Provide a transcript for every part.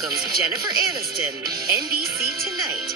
welcomes Jennifer Aniston, NBC Tonight.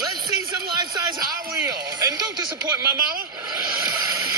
Let's see some life-size Hot Wheels. And don't disappoint my mama.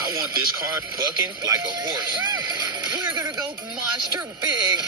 I want this car bucking like a horse. We're gonna go monster big.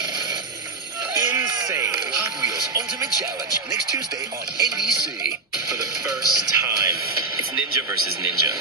Insane. Hot Wheels Ultimate Challenge next Tuesday on NBC. For the first time, it's Ninja versus Ninja.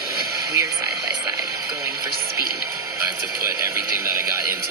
We are side by side, going for speed. I have to put everything that I got into